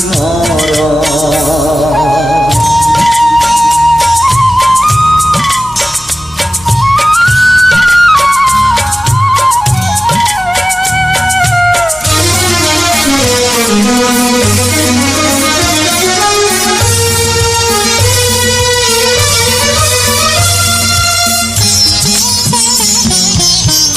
ভালোবাসার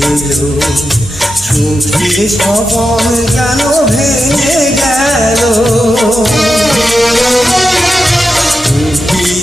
এলো কেন ভেঙে গেল।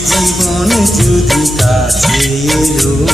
জীবন যদি কাছে এলো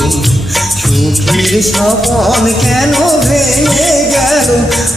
সুখের স্বপন কেন ভেঙে গেল?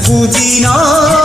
বুঝি না।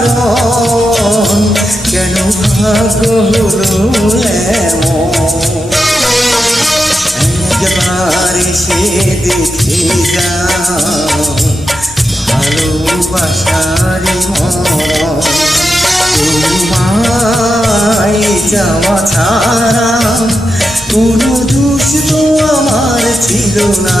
কোনো দোষ তো আমার ছিল না।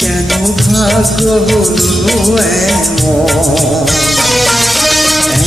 কেন ভাগ্য হলো এমন?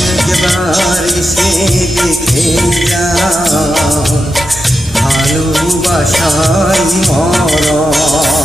একবার সে দেখে যাও, ভালোবাসাই মরম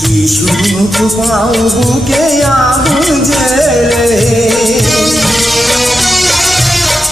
কি সুখ পাও বুকে আগুন জেলে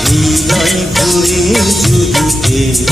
হৃদয় ভরে যদি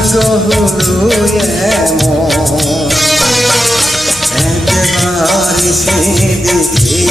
ভাগ্য হলো এমন একবার সে দেখে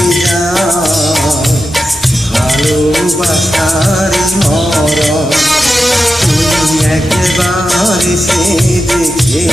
ভালোবাসার মরম তুমি একবার সে দেখে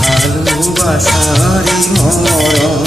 ভালোবাসারি মরম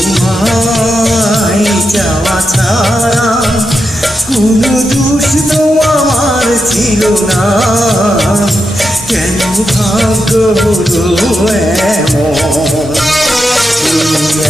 তোমায় চাওয়া ছাড়া কোনো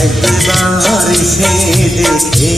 একবার সে দেখে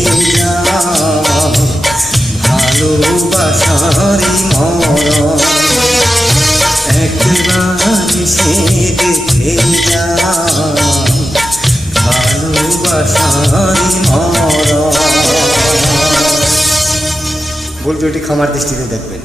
ভালোবাসারি মরম একবার সে দেখে ভালোবাসারি মরম বলতো এটি ক্ষমার দৃষ্টিতে দেখবেন।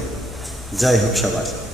জয় হোক সবার।